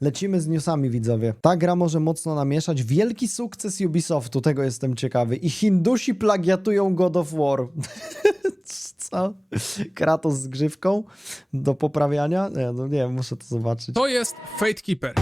Lecimy z newsami, widzowie. Ta gra może mocno namieszać. Wielki sukces Ubisoftu, tego jestem ciekawy. I Hindusi plagiatują God of War. Co? Kratos z grzywką do poprawiania? Nie, no nie, muszę to zobaczyć. To jest Fate Keeper.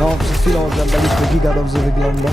No, przed chwilą oglądaliśmy, giga dobrze wygląda.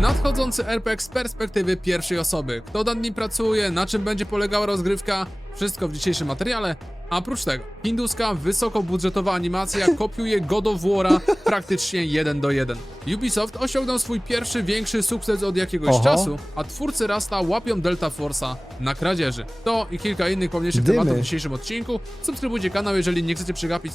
Nadchodzący RPG z perspektywy pierwszej osoby. Kto nad nim pracuje, na czym będzie polegała rozgrywka, wszystko w dzisiejszym materiale. A oprócz tego, hinduska, wysokobudżetowa animacja kopiuje God of War'a praktycznie 1 do 1. Ubisoft osiągnął swój pierwszy większy sukces od jakiegoś Oho. czasu, a twórcy Rasta łapią Delta Force'a na kradzieży. To i kilka innych pomniejszych Dymy. tematów w dzisiejszym odcinku. Subskrybujcie kanał, jeżeli nie chcecie przegapić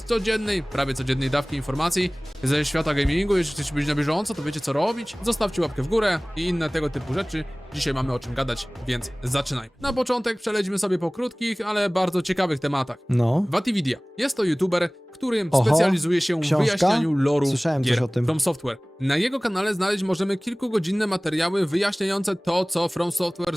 codziennej, prawie codziennej dawki informacji ze świata gamingu. Jeżeli chcecie być na bieżąco, to wiecie co robić. Zostawcie łapkę w górę i inne tego typu rzeczy. Dzisiaj mamy o czym gadać, więc zaczynajmy. Na początek przelećmy sobie po krótkich, ale bardzo ciekawych tematach. No. Vatividia. Jest to youtuber, który Oho, specjalizuje się w książka? wyjaśnianiu loru Słyszałem gier coś o tym. From Software. Na jego kanale znaleźć możemy kilkugodzinne materiały wyjaśniające to, co From Software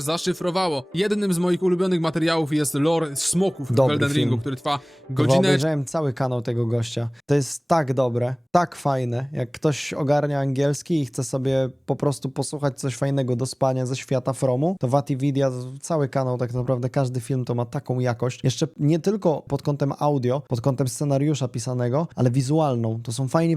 zaszyfrowało. Jednym z moich ulubionych materiałów jest lore smoków w Dobry Elden film. Ringu, który trwa Godzinę... godzinę Obejrzałem cały kanał tego gościa. To jest tak dobre, tak fajne. Jak ktoś ogarnia angielski i chce sobie po prostu posłuchać coś fajnego do spania ze świata Fromu, to Vatividia, cały kanał tak naprawdę, każdy film to ma taką jakość. Jeszcze nie tylko pod kątem audio, pod kątem scenariusza pisanego, ale wizualną. To są fajnie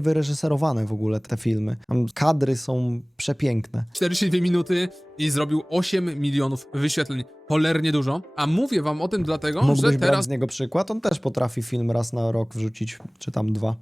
wyreżyserowane w ogóle te filmy. Tam kadry są przepiękne. 42 minuty i zrobił 8 milionów wyświetleń. Cholernie dużo. A mówię wam o tym dlatego, Mógłbyś że teraz z niego przykład? On też potrafi film raz na rok wrzucić, czy tam dwa.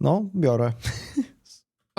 No, biorę.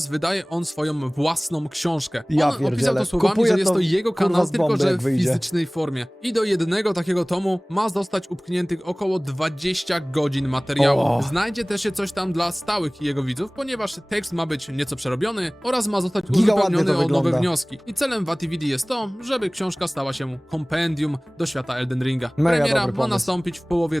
wydaje on swoją własną książkę. Ja on opisał pierdzielę. to słowami, Kupuję że jest to, jego kanał, tylko bomby, że w fizycznej formie. I do jednego takiego tomu ma zostać upchniętych około 20 godzin materiału. O. Znajdzie też się coś tam dla stałych jego widzów, ponieważ tekst ma być nieco przerobiony oraz ma zostać uzupełniony o nowe wnioski. I celem Vatividi jest to, żeby książka stała się kompendium do świata Elden Ringa. Mega Premiera ma nastąpić w połowie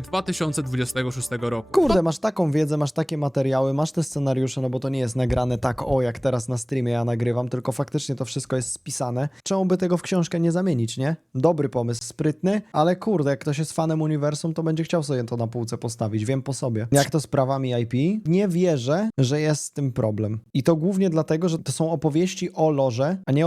2026 roku. Kurde, masz taką wiedzę, masz takie materiały, masz te scenariusze, no bo to nie jest nagrane tak, o, jak teraz na streamie ja nagrywam, tylko faktycznie to wszystko jest spisane. Czemu by tego w książkę nie zamienić, nie? Dobry pomysł, sprytny, ale kurde, jak ktoś jest fanem uniwersum, to będzie chciał sobie to na półce postawić, wiem po sobie. Jak to z prawami IP? Nie wierzę, że jest z tym problem. I to głównie dlatego, że to są opowieści o lorze, a nie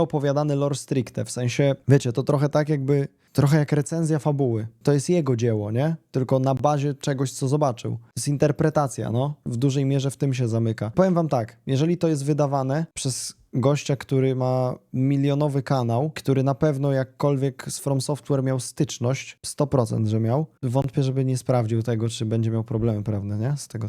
opowiadany lore stricte, w sensie, wiecie, to trochę tak jakby Trochę jak recenzja fabuły. To jest jego dzieło, nie? Tylko na bazie czegoś, co zobaczył. To jest interpretacja, no. W dużej mierze w tym się zamyka. Powiem wam tak, jeżeli to jest wydawane przez gościa, który ma milionowy kanał, który na pewno jakkolwiek z From Software miał styczność, 100% że miał, wątpię, żeby nie sprawdził tego, czy będzie miał problemy prawne, nie? Z tego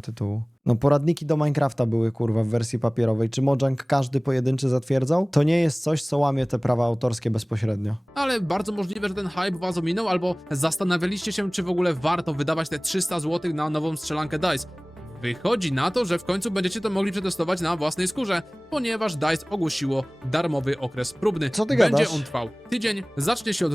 tytułu. No poradniki do Minecrafta były, kurwa, w wersji papierowej. Czy Mojang każdy pojedynczy zatwierdzał? To nie jest coś, co łamie te prawa autorskie bezpośrednio. ale bardzo możliwe, że ten hype was ominął, albo zastanawialiście się, czy w ogóle warto wydawać te 300 zł na nową strzelankę DICE. Wychodzi na to, że w końcu będziecie to mogli przetestować na własnej skórze, ponieważ DICE ogłosiło darmowy okres próbny. Co ty Będzie gadasz? on trwał tydzień, zacznie się od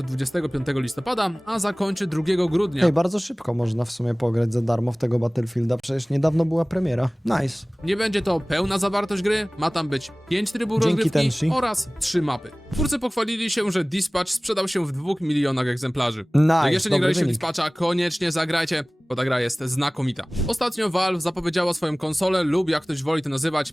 25 listopada, a zakończy 2 grudnia. Ej, bardzo szybko można w sumie pograć za darmo w tego Battlefielda, przecież niedawno była premiera. Nice. Nie będzie to pełna zawartość gry, ma tam być 5 trybów Dzięki, rozgrywki Tenshi. oraz 3 mapy. Twórcy pochwalili się, że Dispatch sprzedał się w 2 milionach egzemplarzy. Nice, Jak jeszcze nie dobry graliście w wynik. Dispatcha, koniecznie zagrajcie, bo ta gra jest znakomita. Ostatnio Valve zapowiedziała swoją konsolę lub jak ktoś woli to nazywać,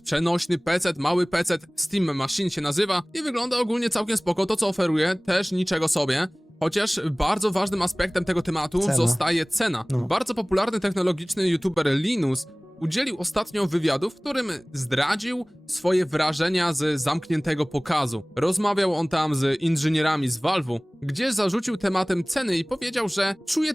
przenośny PC, mały PC, Steam Machine się nazywa i wygląda ogólnie całkiem spoko. To co oferuje, też niczego sobie. Chociaż bardzo ważnym aspektem tego tematu Cena. zostaje cena. No. Bardzo popularny technologiczny youtuber Linus udzielił ostatnio wywiadu, w którym zdradził swoje wrażenia z zamkniętego pokazu. Rozmawiał on tam z inżynierami z Valve'u, gdzie zarzucił tematem ceny i powiedział, że czuje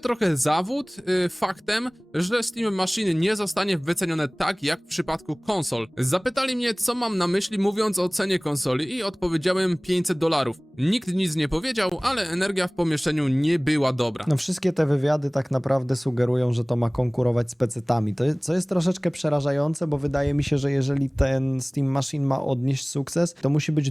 trochę zawód y, faktem, że Steam Machine nie zostanie wycenione tak jak w przypadku konsol. Zapytali mnie, co mam na myśli mówiąc o cenie konsoli i odpowiedziałem 500 dolarów. Nikt nic nie powiedział, ale energia w pomieszczeniu nie była dobra. No wszystkie te wywiady tak naprawdę sugerują, że to ma konkurować z PC-tami. To, co jest troszeczkę przerażające, bo wydaje mi się, że jeżeli ten Steam Machine ma odnieść sukces, to musi być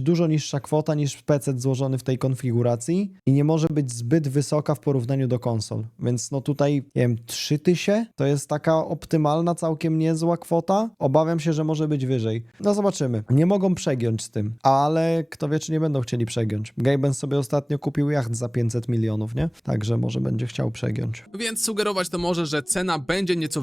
dużo niższa kwota niż PC złożony w tej konfiguracji i nie może być zbyt wysoka w porównaniu do konsol. Więc no tutaj, nie wiem, 3000 to jest taka optymalna, całkiem niezła kwota. Obawiam się, że może być wyżej. No zobaczymy. Nie mogą przegiąć z tym, ale kto wie, czy nie będą chcieli przegiąć. Gaben sobie ostatnio kupił jacht za 500 milionów, nie? Także może będzie chciał przegiąć. Więc sugerować to może, że cena będzie nieco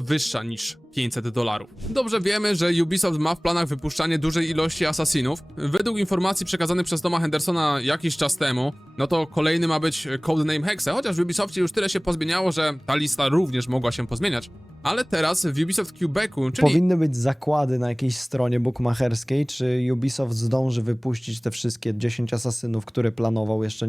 wyższa niż 500 dolarów. Dobrze wiemy, że Ubisoft ma w planach wypuszczanie dużej ilości asasinów. Według informacji przekazanych przez Toma Hendersona jakiś czas temu, no to kolejny ma być Codename Hexe, chociaż w Ubisoftie już tyle się pozmieniało, że ta lista również mogła się pozmieniać. Ale teraz w Ubisoft Quebecu, czyli Powinny być zakłady na jakiejś stronie bookmacherskiej, czy Ubisoft zdąży wypuścić te wszystkie 10 asasynów, które planował jeszcze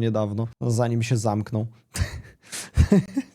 niedawno, zanim się zamknął.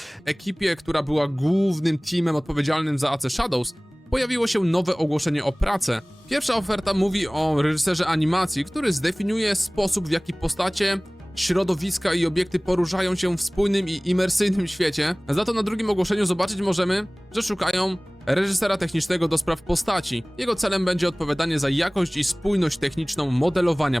ekipie, która była głównym teamem odpowiedzialnym za AC Shadows, pojawiło się nowe ogłoszenie o pracę. Pierwsza oferta mówi o reżyserze animacji, który zdefiniuje sposób, w jaki postacie, środowiska i obiekty poruszają się w spójnym i imersyjnym świecie. Za to na drugim ogłoszeniu zobaczyć możemy, że szukają reżysera technicznego do spraw postaci. Jego celem będzie odpowiadanie za jakość i spójność techniczną modelowania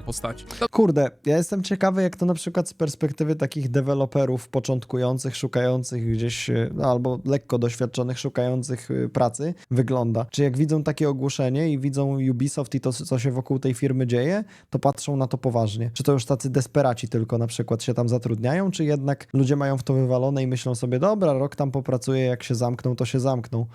postaci. Kurde, ja jestem ciekawy, jak to na przykład z perspektywy takich deweloperów początkujących, szukających gdzieś, e, no, albo lekko doświadczonych, szukających e, pracy, wygląda. Czy jak widzą takie ogłoszenie i widzą Ubisoft i to, co się wokół tej firmy dzieje, to patrzą na to poważnie. Czy to już tacy desperaci tylko na przykład się tam zatrudniają, czy jednak ludzie mają w to wywalone i myślą sobie, dobra, rok tam popracuję, jak się zamkną, to się zamkną.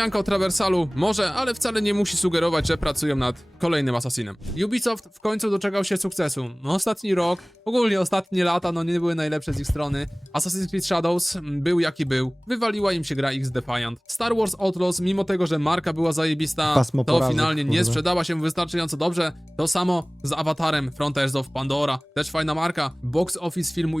Wzmianka o Traversalu może, ale wcale nie musi sugerować, że pracują nad kolejnym Assassinem. Ubisoft w końcu doczekał się sukcesu. No, ostatni rok, ogólnie ostatnie lata, no nie były najlepsze z ich strony. Assassin's Creed Shadows mm, był jaki był. Wywaliła im się gra X Defiant. Star Wars Outlaws, mimo tego, że marka była zajebista, Pasmo to porażek, finalnie nie sprzedała się wystarczająco dobrze. To samo z Avatarem Frontiers of Pandora. Też fajna marka. Box office filmu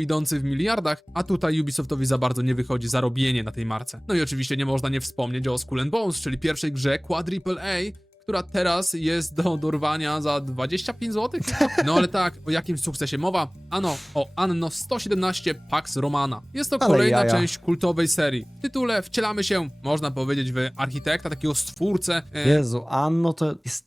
idący w miliardach, a tutaj Ubisoftowi za bardzo nie wychodzi zarobienie na tej marce. No i oczywiście nie można nie wspomnieć o Skull Bones, czyli pierwszej grze Quadruple A, która teraz jest do dorwania za 25 zł? No ale tak, o jakim sukcesie mowa? Ano, o Anno 117 Pax Romana. Jest to Ale kolejna jaja. część kultowej serii. W tytule wcielamy się, można powiedzieć, w architekta, takiego stwórcę. e, Jezu, Anno to jest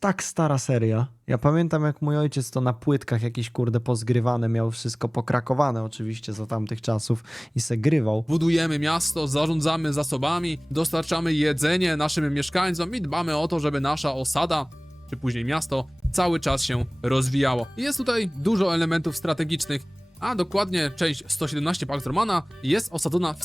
tak stara seria. Ja pamiętam, jak mój ojciec to na płytkach jakieś kurde pozgrywane miał wszystko pokrakowane oczywiście za tamtych czasów i se grywał. Budujemy miasto, zarządzamy zasobami, dostarczamy jedzenie naszym mieszkańcom i dbamy o to, żeby nasza osada, czy później miasto, cały czas się rozwijało. Jest tutaj dużo elementów strategicznych, a dokładnie część 117 Pax Romana jest osadzona w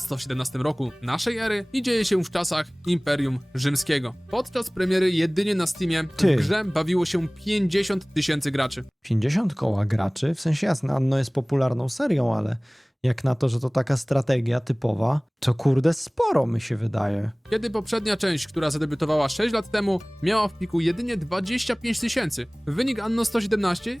117 roku naszej ery i dzieje się w czasach Imperium Rzymskiego. Podczas premiery jedynie na Steamie Ty. w grze bawiło się 50 tysięcy graczy. 50 koła graczy, w sensie jasne, Anno jest popularną serią, ale jak na to, że to taka strategia typowa, to kurde sporo mi się wydaje. Kiedy poprzednia część, która zadebiutowała 6 lat temu, miała w piku jedynie 25 tysięcy. Wynik Anno 117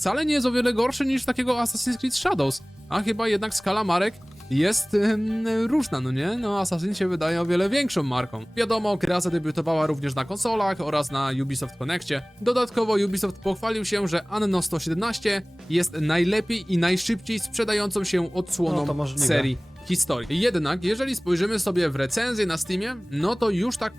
wcale nie jest o wiele gorszy niż takiego Assassin's Creed Shadows, a chyba jednak skala marek jest em, różna, no nie? No Assassin się wydaje o wiele większą marką. Wiadomo, gra zadebiutowała również na konsolach oraz na Ubisoft Connectie. Dodatkowo Ubisoft pochwalił się, że Anno 117 jest najlepiej i najszybciej sprzedającą się odsłoną No, serii historii. Jednak, jeżeli spojrzymy sobie w recenzję na Steamie, no to już tak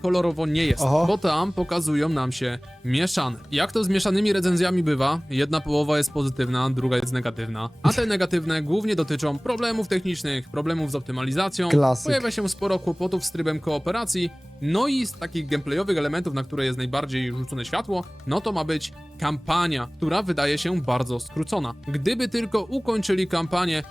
kolorowo nie jest, Oho. bo tam pokazują nam się mieszane. Jak to z mieszanymi recenzjami bywa, jedna połowa jest pozytywna, druga jest negatywna, a te negatywne głównie dotyczą problemów technicznych, problemów z optymalizacją, Klasyk. pojawia się sporo kłopotów z trybem kooperacji, no i z takich gameplayowych elementów, na które jest najbardziej rzucone światło, no to ma być kampania, która wydaje się bardzo skrócona. Gdyby tylko ukończyli kampanię,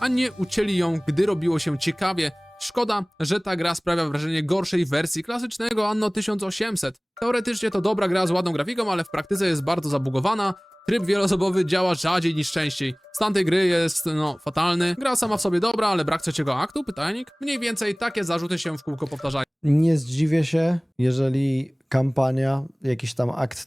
a nie ucięli ją, gdy robiło się ciekawie, Szkoda, że ta gra sprawia wrażenie gorszej wersji klasycznego Anno 1800. Teoretycznie to dobra gra z ładną grafiką, ale w praktyce jest bardzo zabugowana. Tryb wieloosobowy działa rzadziej niż częściej. Stan tej gry jest, no, fatalny. Gra sama w sobie dobra, ale brak trzeciego aktu? Pytajnik? Mniej więcej takie zarzuty się w kółko powtarzają. Nie zdziwię się, jeżeli kampania, jakiś tam akt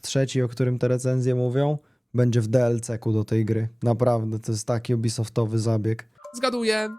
trzeci, o którym te recenzje mówią, będzie w DLC-ku do tej gry. Naprawdę, to jest taki Ubisoftowy zabieg. Zgaduję.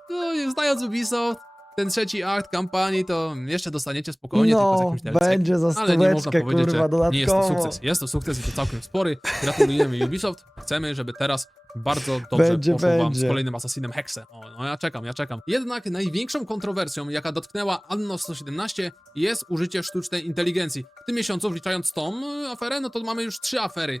No, znając Ubisoft, ten trzeci akt kampanii to jeszcze dostaniecie spokojnie, tylko z no, jakimś DLC. będzie za Ale nie można powiedzieć, kurwa, że dodatkowo. nie jest to sukces. Jest to sukces i to całkiem spory. Gratulujemy Ubisoft. Chcemy, żeby teraz bardzo dobrze Będzie, poszło wam z kolejnym Assassinem Hexe. O, no ja czekam, ja czekam. Jednak największą kontrowersją, jaka dotknęła Anno 117 jest użycie sztucznej inteligencji. W tym miesiącu, wliczając tą y, aferę, no to mamy już trzy afery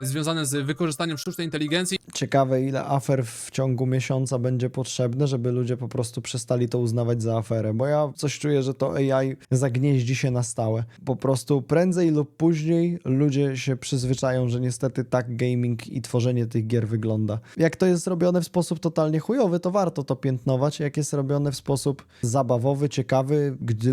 związane z wykorzystaniem sztucznej inteligencji. Ciekawe, ile afer w ciągu miesiąca będzie potrzebne, żeby ludzie po prostu przestali to uznawać za aferę, bo ja coś czuję, że to AI zagnieździ się na stałe. Po prostu prędzej lub później ludzie się przyzwyczają, że niestety tak gaming i tworzenie tych gier wygląda. Jak to jest zrobione w sposób totalnie chujowy, to warto to piętnować. Jak jest robione w sposób zabawowy, ciekawy, gdy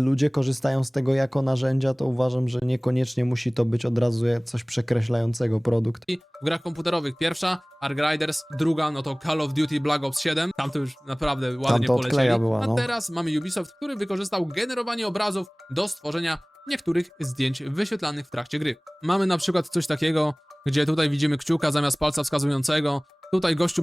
ludzie korzystają z tego jako narzędzia, to uważam, że niekoniecznie musi to być od razu coś przekreślającego produkt. w grach komputerowych. Pierwsza, Ark Riders, druga, no to Call of Duty Black Ops 7. Tam to już naprawdę ładnie polecieli. była, A no. teraz mamy Ubisoft, który wykorzystał generowanie obrazów do stworzenia niektórych zdjęć wyświetlanych w trakcie gry. Mamy na przykład coś takiego, gdzie tutaj widzimy kciuka zamiast palca wskazującego. Tutaj gościu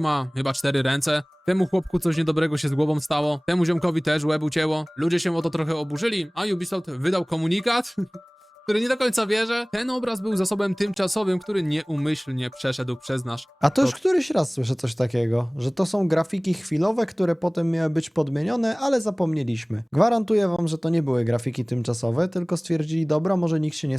ma chyba cztery ręce. Temu chłopku coś niedobrego się z głową stało. Temu ziomkowi też łeb ucięło. Ludzie się o to trochę oburzyli, a Ubisoft wydał komunikat, który nie do końca wierzę. Ten obraz był zasobem tymczasowym, który nieumyślnie przeszedł przez nasz A to już któryś raz słyszę coś takiego, że to są grafiki chwilowe, które potem miały być podmienione, ale zapomnieliśmy. Gwarantuję wam, że to nie były grafiki tymczasowe, tylko stwierdzili, dobra, może nikt się nie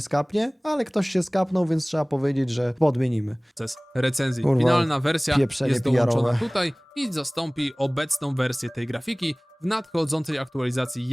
skapnie, ale ktoś się skapnął, więc trzeba powiedzieć, że podmienimy. proces recenzji. Kurwa, Finalna wersja jest dołączona PR-owe. tutaj i zastąpi obecną wersję tej grafiki w nadchodzącej aktualizacji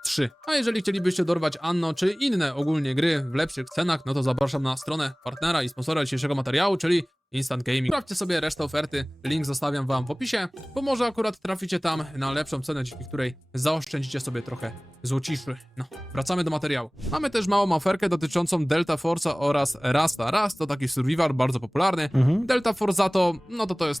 1.3. A jeżeli chcielibyście dorwać Anno czy inne ogólnie gry w lepszych cenach, no to zapraszam na stronę partnera i sponsora dzisiejszego materiału, czyli Instant Gaming. Sprawdźcie sobie resztę oferty, link zostawiam wam w opisie, bo może akurat traficie tam na lepszą cenę, dzięki której zaoszczędzicie sobie trochę złociszy. No, wracamy do materiału. Mamy też małą aferkę dotyczącą Delta Force'a oraz Rasta. Rast to taki survival bardzo popularny, Mhm. Delta Forza to, no to to jest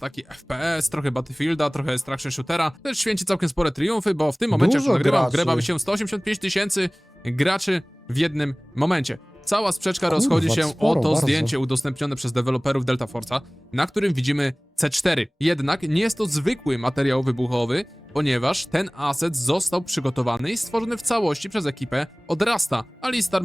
taki FPS, trochę Battlefielda, trochę Extraction Shootera. Też święci całkiem spore triumfy, bo w tym momencie, jak Dużo nagrywam, w grę bawi się 185 tysięcy graczy w jednym momencie. Cała sprzeczka Kurwa, rozchodzi się sporo, o to bardzo. zdjęcie udostępnione przez deweloperów Delta Forza, na którym widzimy C4. Jednak nie jest to zwykły materiał wybuchowy, ponieważ ten asset został przygotowany i stworzony w całości przez ekipę od Rasta. Alistar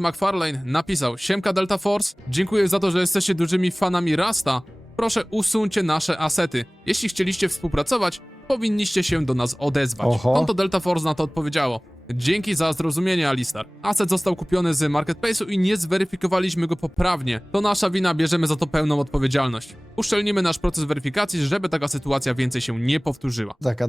McFarlane napisał Siemka Delta Force, dziękuję za to, że jesteście dużymi fanami Rasta. Proszę usuńcie nasze asety. Jeśli chcieliście współpracować, powinniście się do nas odezwać. Oho. Konto Delta Force na to odpowiedziało. Dzięki za zrozumienie, Alistar. Asset został kupiony z Marketplace'u i nie zweryfikowaliśmy go poprawnie. To nasza wina, bierzemy za to pełną odpowiedzialność. Uszczelnimy nasz proces weryfikacji, żeby taka sytuacja więcej się nie powtórzyła. Taka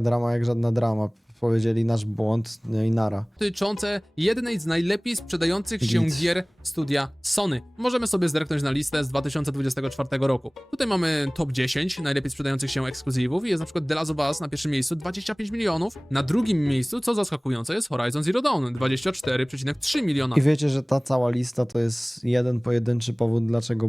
drama jak żadna drama. Powiedzieli nasz błąd, no i nara. dotyczące jednej z najlepiej sprzedających się Git. gier studia Sony. Możemy sobie zerknąć na listę z 2024 roku. Tutaj mamy top 10 najlepiej sprzedających się ekskluzywów i jest na przykład The Last of Us na pierwszym miejscu 25 milionów. Na drugim miejscu, co zaskakujące, jest Horizon Zero Dawn 24,3 miliona. I wiecie, że ta cała lista to jest jeden pojedynczy powód, dlaczego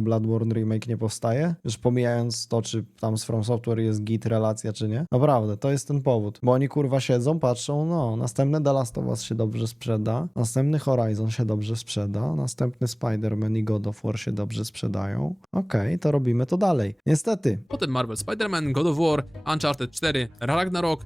Bloodborne Remake nie powstaje? Już pomijając to, czy tam z From Software jest git relacja, czy nie. Naprawdę, to jest ten powód. Bo oni kurwa siedzą, patrzą, no, następny The Last of Us się dobrze sprzeda, następny Horizon się dobrze sprzeda, następny Spider-Man i God of War się dobrze sprzedają. Okej, to robimy to dalej. Niestety. Potem Marvel Spider-Man, God of War, Uncharted 4, Ragnarok,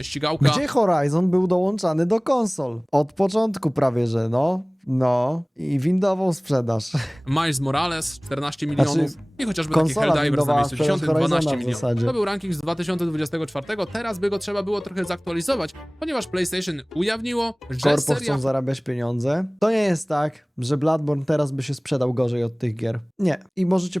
ścigałka. Gdzie Horizon był dołączany do konsol? Od początku prawie, że no. No. I windował sprzedaż. Miles Morales 14 milionów Znaczy, i chociażby taki Helldivers na miejscu sprzedaż 10 12 Horizona w milionów. To był ranking z 2024, teraz by go trzeba było trochę zaktualizować, ponieważ PlayStation ujawniło, że Korpo seria chcą zarabiać pieniądze. To nie jest tak, że Bloodborne teraz by się sprzedał gorzej od tych gier. Nie. I możecie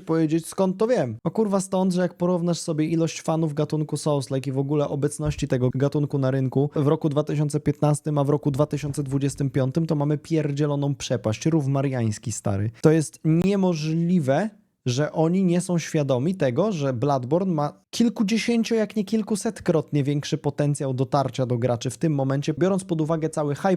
powiedzieć, skąd to wiem? No kurwa stąd, że jak porównasz sobie ilość fanów gatunku Souls-like i w ogóle obecności tego gatunku na rynku w roku 2015, a w roku 2025, to mamy pierdzieloną przepaść. Rów mariański, stary. To jest niemożliwe, że oni nie są świadomi tego, że Bloodborne ma kilkudziesięcio, jak nie kilkusetkrotnie większy potencjał dotarcia do graczy w tym momencie, biorąc pod uwagę cały hype,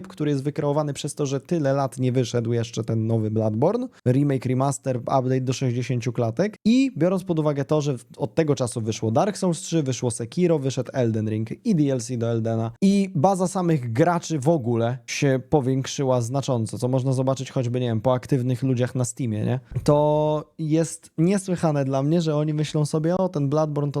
który jest wykreowany przez to, że tyle lat nie wyszedł jeszcze ten nowy Bloodborne, remake, remaster, update do 60 klatek i biorąc pod uwagę to, że od tego czasu wyszło Dark Souls 3, wyszło Sekiro, wyszedł Elden Ring i DLC do Eldena i baza samych graczy w ogóle się powiększyła znacząco, co można zobaczyć choćby, nie wiem, po aktywnych ludziach na Steamie, nie? To jest niesłychane dla mnie, że oni myślą sobie, o ten Bloodborne to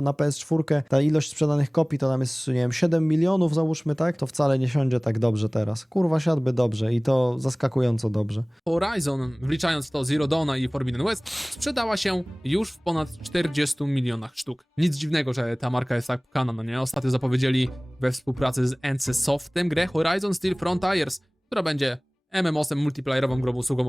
na PS4, ta ilość sprzedanych kopii to tam jest, nie wiem, 7 milionów załóżmy, tak? To wcale nie siądzie tak dobrze teraz. Kurwa, siadłby dobrze i to zaskakująco dobrze. Horizon, wliczając to Zero Dawn i Forbidden West, sprzedała się już w ponad 40 milionach sztuk. Nic dziwnego, że ta marka jest tak pukana, no nie? Ostatnio zapowiedzieli we współpracy z NC Softem grę Horizon Steel Frontiers, która będzie MMOS-em multiplayerową grą usługą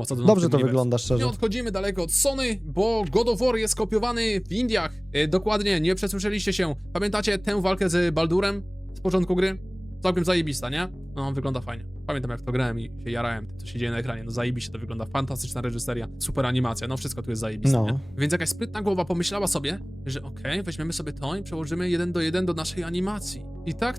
osadzoną Dobrze to wygląda, Nie szczerze. odchodzimy daleko od Sony, bo God of War jest kopiowany w Indiach. E, dokładnie, nie przesłyszeliście się. Pamiętacie tę walkę z Baldurem z początku gry? Całkiem zajebista, nie? No, wygląda fajnie. Pamiętam jak to grałem i się jarałem tym, co się dzieje na ekranie. No zajebiście to wygląda. Fantastyczna reżyseria, super animacja, no wszystko tu jest zajebiste, No. nie? Więc jakaś sprytna głowa pomyślała sobie, że okej, weźmiemy sobie to i przełożymy jeden do jeden do naszej animacji. I tak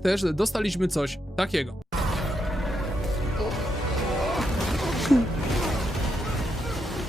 też dostaliśmy coś takiego.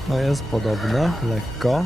No jest podobne, lekko,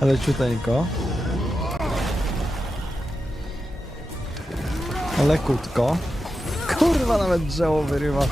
ale ciuteńko. Lekutko. Kurwa, nawet drzewo wyrywa.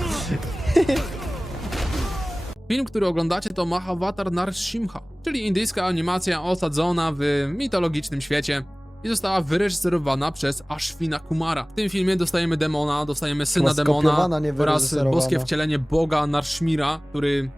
Film, który oglądacie to Mahavatar Narsimha, czyli indyjska animacja osadzona w mitologicznym świecie i została wyreżyserowana przez Ashwina Kumara. W tym filmie dostajemy demona, dostajemy syna demona oraz boskie wcielenie boga Narshmira, który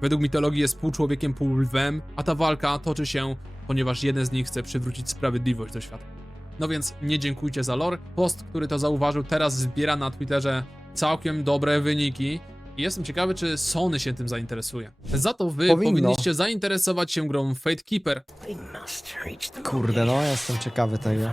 według mitologii jest pół człowiekiem, pół lwem, a ta walka toczy się, ponieważ jeden z nich chce przywrócić sprawiedliwość do świata. No więc nie dziękujcie za lore. Post, który to zauważył, teraz zbiera na Twitterze całkiem dobre wyniki. I jestem ciekawy, czy Sony się tym zainteresuje. Za to wy Powinno. powinniście zainteresować się grą Fate Keeper. Kurde, no jestem ciekawy tego.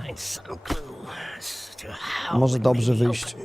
Może dobrze wyjść.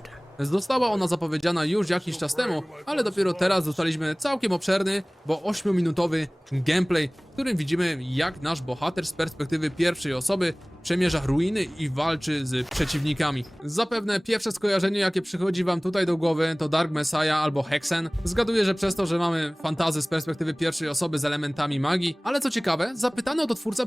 Została ona zapowiedziana już jakiś czas temu, ale dopiero teraz dostaliśmy całkiem obszerny, bo 8-minutowy gameplay, w którym widzimy jak nasz bohater z perspektywy pierwszej osoby przemierza ruiny i walczy z przeciwnikami. Zapewne pierwsze skojarzenie jakie przychodzi wam tutaj do głowy to Dark Messiah albo Hexen. Zgaduję, że przez to, że mamy fantazy z perspektywy pierwszej osoby z elementami magii, ale co ciekawe, zapytany o to twórca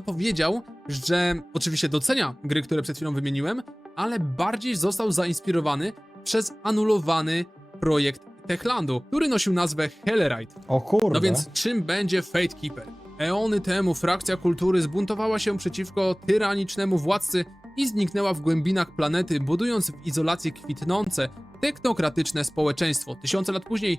powiedział, że oczywiście docenia gry, które przed chwilą wymieniłem, ale bardziej został zainspirowany przez anulowany projekt Techlandu, który nosił nazwę Hellerite. O kurde. No więc czym będzie Fate Keeper? Eony temu frakcja kultury zbuntowała się przeciwko tyranicznemu władcy i zniknęła w głębinach planety, budując w izolacji kwitnące, technokratyczne społeczeństwo. Tysiące lat później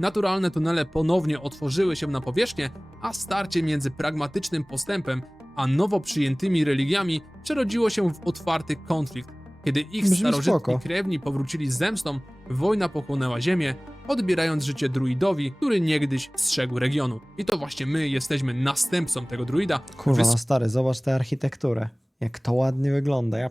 naturalne tunele ponownie otworzyły się na powierzchnię, a starcie między pragmatycznym postępem a nowo przyjętymi religiami przerodziło się w otwarty konflikt. Kiedy ich Brzmi starożytni spoko. krewni powrócili z zemstą, wojna pochłonęła ziemię, odbierając życie druidowi, który niegdyś strzegł regionu. I to właśnie my jesteśmy następcą tego druida. Kurwa, no stary, zobacz tę architekturę. Jak to ładnie wygląda. Ja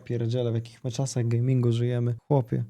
pierdzielę, w jakich my czasach gamingu żyjemy. Chłopie.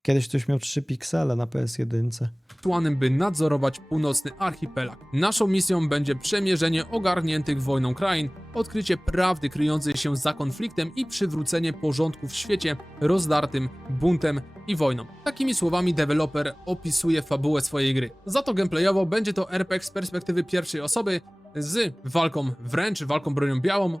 Kiedyś ktoś miał 3 piksele na PS1. wysłanym, by nadzorować północny archipelag. Naszą misją będzie przemierzenie ogarniętych wojną krain, odkrycie prawdy kryjącej się za konfliktem i przywrócenie porządku w świecie rozdartym buntem i wojną. Takimi słowami deweloper opisuje fabułę swojej gry. Za to gameplayowo będzie to RPG z perspektywy pierwszej osoby, z walką wręcz, walką bronią białą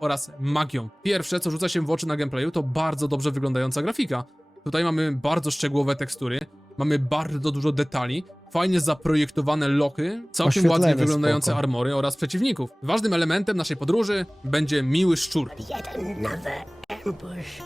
oraz magią. Pierwsze, co rzuca się w oczy na gameplayu, to bardzo dobrze wyglądająca grafika. Tutaj mamy bardzo szczegółowe tekstury, mamy bardzo dużo detali, fajnie zaprojektowane loky, całkiem ładnie wyglądające spoko. armory oraz przeciwników. Ważnym elementem naszej podróży będzie miły szczur.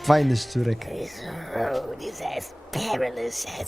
Fajny szczurek.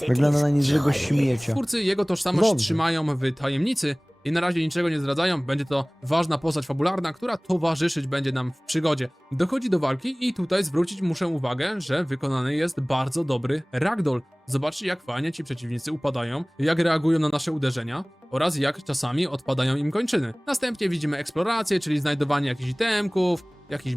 Wygląda na niezłego śmiecia. Twórcy jego tożsamość Dobrze. trzymają w tajemnicy i na razie niczego nie zdradzają. Będzie to ważna postać fabularna, która towarzyszyć będzie nam w przygodzie. Dochodzi do walki i tutaj zwrócić muszę uwagę, że wykonany jest bardzo dobry ragdoll. Zobaczcie jak fajnie ci przeciwnicy upadają, jak reagują na nasze uderzenia oraz jak czasami odpadają im kończyny. Następnie widzimy eksplorację, czyli znajdowanie jakichś itemków, jakichś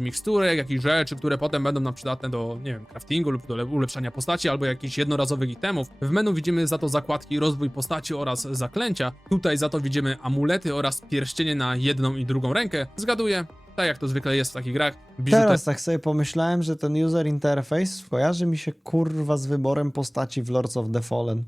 miksturek, jakichś rzeczy, które potem będą nam przydatne do, nie wiem, craftingu lub do le- ulepszania postaci albo jakichś jednorazowych itemów. W menu widzimy za to zakładki rozwój postaci oraz zaklęcia. Tutaj za to widzimy amulety oraz pierścienie na jedną i drugą rękę. Zgaduję, tak jak to zwykle jest w takich grach. Biżuter... Teraz tak sobie pomyślałem, że ten user interface kojarzy mi się kurwa z wyborem postaci w Lords of the Fallen.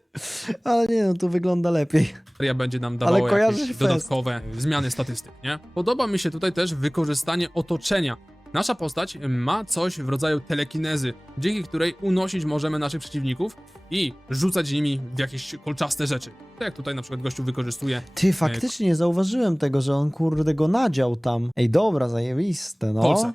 Ale nie no, tu wygląda lepiej. seria będzie nam dawała jakieś dodatkowe zmiany statystyk, nie? Podoba mi się tutaj też wykorzystanie otoczenia. Nasza postać ma coś w rodzaju telekinezy, dzięki której unosić możemy naszych przeciwników i rzucać nimi w jakieś kolczaste rzeczy. Tak jak tutaj na przykład gościu wykorzystuje Ty, faktycznie nie zauważyłem tego, że on kurde go nadział tam. Ej, dobra, zajebiste, no. kolce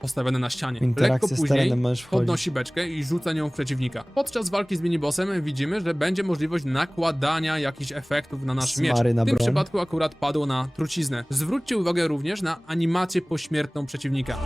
postawione na ścianie. Interakcję Lekko z później terenem możesz wchodzić. podnosi beczkę i rzuca nią w przeciwnika. Podczas walki z minibossem widzimy, że będzie możliwość nakładania jakichś efektów na nasz miecz. Smary na w tym broń. przypadku akurat padło na truciznę. Zwróćcie uwagę również na animację pośmiertną przeciwnika.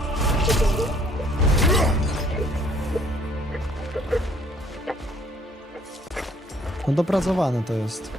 No dopracowane to jest.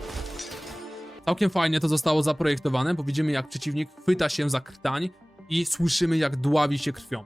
Całkiem fajnie to zostało zaprojektowane, bo widzimy jak przeciwnik chwyta się za krtań i słyszymy jak dławi się krwią.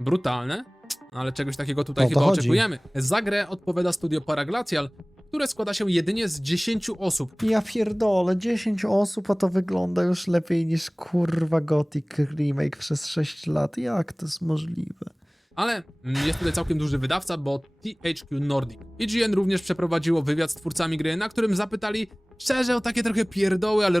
Brutalne, ale czegoś takiego tutaj O chyba chodzi. oczekujemy. Za grę odpowiada studio Paraglacial, które składa się jedynie z 10 osób. Ja pierdolę, 10 osób, a to wygląda już lepiej niż kurwa Gothic remake przez 6 lat. Jak to jest możliwe? Ale mm, jest tutaj całkiem duży wydawca, bo THQ Nordic. IGN również przeprowadziło wywiad z twórcami gry, na którym zapytali szczerze o takie trochę pierdoły, ale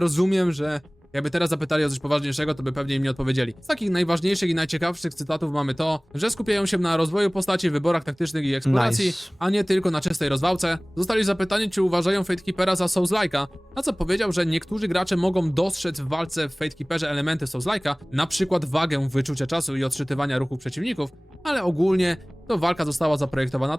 rozumiem, że jakby teraz zapytali o coś poważniejszego, to by pewnie im nie odpowiedzieli. Z takich najważniejszych i najciekawszych cytatów mamy to, że skupiają się na rozwoju postaci, wyborach taktycznych i eksploracji, Nice. a nie tylko na czystej rozwałce. Zostali zapytani, czy uważają Fatekeepera za Souls-like'a, na co powiedział, że niektórzy gracze mogą dostrzec w walce w Fatekeeperze elementy Souls-like'a, na przykład wagę wyczucia czasu i odczytywania ruchów przeciwników, ale ogólnie to walka została zaprojektowana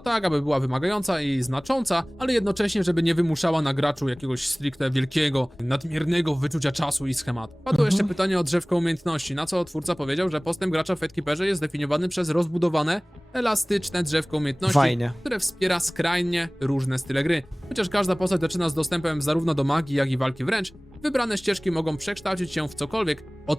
tak, aby była wymagająca i znacząca, ale jednocześnie, żeby nie wymuszała na graczu jakiegoś stricte wielkiego, nadmiernego wyczucia czasu i schematu. Padło jeszcze pytanie o drzewko umiejętności, na co twórca powiedział, że postęp gracza w Fatekeeperze jest definiowany przez rozbudowane, elastyczne drzewko umiejętności, Fajnie. które wspiera skrajnie różne style gry. Chociaż każda postać zaczyna z dostępem zarówno do magii, jak i walki wręcz, wybrane ścieżki mogą przekształcić się w cokolwiek, od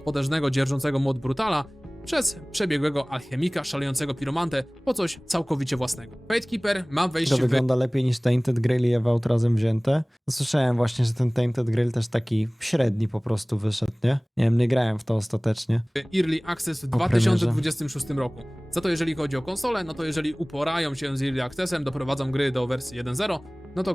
potężnego dzierżącego młot brutala, przez przebiegłego alchemika, szalejącego piromantę, po coś całkowicie własnego. Fatekeeper ma wejść To w wygląda lepiej niż Tainted Grail i Evault razem wzięte. Słyszałem właśnie, że ten Tainted Grail też taki średni po prostu wyszedł, nie? Nie wiem, nie grałem w to ostatecznie. Early Access w premierze. 2026 roku. Za to jeżeli chodzi o konsolę, no to jeżeli uporają się z Early Accessem, doprowadzą gry do wersji 1.0, no to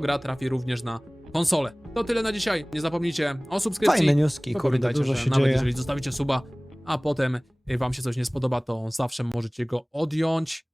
gra trafi również na konsolę. To tyle na dzisiaj. Nie zapomnijcie o subskrypcji. Fajne newski, kurde, dużo się nawet dzieje. jeżeli zostawicie suba, a potem y, wam się coś nie spodoba, to zawsze możecie go odjąć.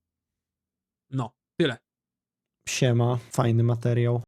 No, tyle. Siema, fajny materiał.